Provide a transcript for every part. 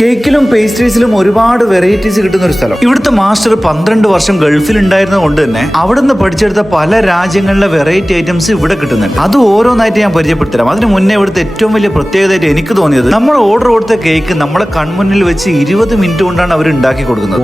കേക്കിലും പേസ്ട്രീസിലും ഒരുപാട് വെറൈറ്റീസ് കിട്ടുന്ന ഒരു സ്ഥലം. ഇവിടുത്തെ മാസ്റ്റർ പന്ത്രണ്ട് വർഷം ഗൾഫിൽ ഉണ്ടായിരുന്നത് കൊണ്ട് തന്നെ അവിടെ നിന്ന് പഠിച്ചെടുത്ത പല രാജ്യങ്ങളിലെ വെറൈറ്റി ഐറ്റംസ് ഇവിടെ കിട്ടുന്നുണ്ട്. അത് ഓരോന്നായിട്ട് ഞാൻ പരിചയപ്പെടുത്തരാം അതിന് മുന്നേ ഇവിടുത്തെ ഏറ്റവും വലിയ പ്രത്യേകതയായിട്ട് എനിക്ക് തോന്നിയത് നമ്മൾ ഓർഡർ കൊടുത്ത കേക്ക് നമ്മളെ കൺമുന്നിൽ വെച്ച് ഇരുപത് മിനിറ്റ് കൊണ്ടാണ് അവർ ഉണ്ടാക്കി കൊടുക്കുന്നത്.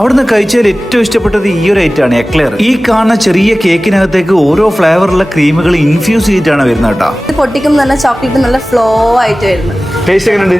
അവിടുന്ന് കഴിച്ചതിൽ ഏറ്റവും ഇഷ്ടപ്പെട്ടത് ഈ ഒരു ഐറ്റം ആണ് എക്ലെയർ ഈ കാണുന്ന ചെറിയ കേക്കിനകത്തേക്ക് ഓരോ ഫ്ലേവറുള്ള ക്രീമുകൾ ഇൻഫ്യൂസ് ചെയ്തിട്ടാണ് വരുന്നത് കേട്ടോ. ഇത് പൊട്ടിക്കുമ്പോൾ തന്നെ ചോക്ലേറ്റ് നല്ല ഫ്ലോ ആയിട്ട് വരുന്നത് ടേസ്റ്റ് എങ്ങനെയുണ്ട്?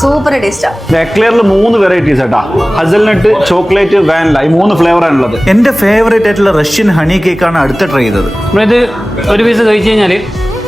സൂപ്പർ ടേസ്റ്റാ എക്ലെയറിൽ മൂന്ന് വെറൈറ്റീസ് ആട്ടാ ഹസൽനട്ട് ചോക്ലേറ്റ് വാനില ഈ മൂന്ന് ഫ്ലേവർ ആണുള്ളത് എന്റെ ഫേവറേറ്റ് ആയിട്ടുള്ള റഷ്യൻ ഹണി കേക്കാണ് അടുത്ത ട്രൈ ചെയ്തത്. നമ്മളിത് ഒരു പീസ് കഴിച്ചു കഴിഞ്ഞാൽ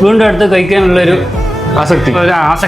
വീണ്ടും അടുത്ത് കഴിക്കാനുള്ള ഒരു ആസക്തി.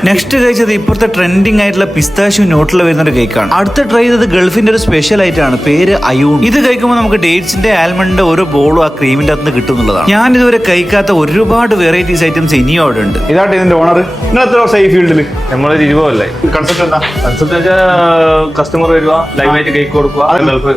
നെക്സ്റ്റ് കഴിച്ചത് ഇപ്പോഴത്തെ ട്രെൻഡിങ് ആയിട്ടുള്ള പിസ്താഷ്യൂ നോട്ടിൽ വരുന്ന ഒരു കേക്കാണ് അടുത്ത ട്രൈ ചെയ്തത് ഗൾഫിന്റെ ഒരു സ്പെഷ്യൽ ആയിട്ടാണ് പേര് അയൂൺ. ഇത് കഴിക്കുമ്പോൾ നമുക്ക് ഡേറ്റ്സിന്റെ ആൽമണ്ടിന്റെ ഓരോ ബോളും ആ ക്രീമിന്റെ അകത്ത് കിട്ടുന്നുള്ളതാണ്. ഞാൻ ഇതുവരെ കഴിക്കാത്ത ഒരുപാട് വെറൈറ്റീസ് ഐറ്റംസ് ഇനിയും അവിടെ ഉണ്ട്. ഇതാട്ടെ ഇതിന്റെ ഓണർ നിങ്ങൾ എത്ര വർഷം ഈ ഫീൽഡിൽ ഇരുപതല്ലേ കൺസെപ്റ്റ് എന്താ? കൺസെപ്റ്റ് വെച്ചാൽ കസ്റ്റമർ വരിക ലൈവായിട്ട് കേക്ക് കൊടുക്കുക ഗൾഫ്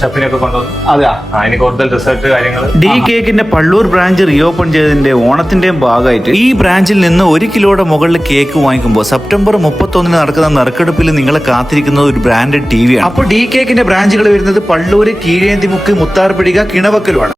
ഷെഫിനെയൊക്കെ കൊണ്ടുവന്നു. കൂടുതൽ കാര്യങ്ങൾ ഡി കേക്കിന്റെ പള്ളൂർ ബ്രാഞ്ച് റീഓപ്പൺ ചെയ്തതിന്റെ ഓണത്തിന്റെയും ഭാഗമായിട്ട് ഈ ബ്രാഞ്ചിൽ നിന്ന് ഒരു കിലോയുടെ മുകളിൽ കേക്ക് വാങ്ങിക്കുമ്പോൾ സെപ്റ്റംബർ മുപ്പത്തൊന്നിന് നടക്കുന്ന നറുക്കെടുപ്പിൽ നിങ്ങളെ കാത്തിരിക്കുന്നത് ഒരു ബ്രാൻഡഡ് ടി വിയാണ് അപ്പോൾ ഡി കേക്കിന്റെ ബ്രാഞ്ചുകൾ വരുന്നത് പള്ളൂര് കീഴേന്തിമുക്ക് മുത്താർപിടിക കിണവക്കലുമാണ്.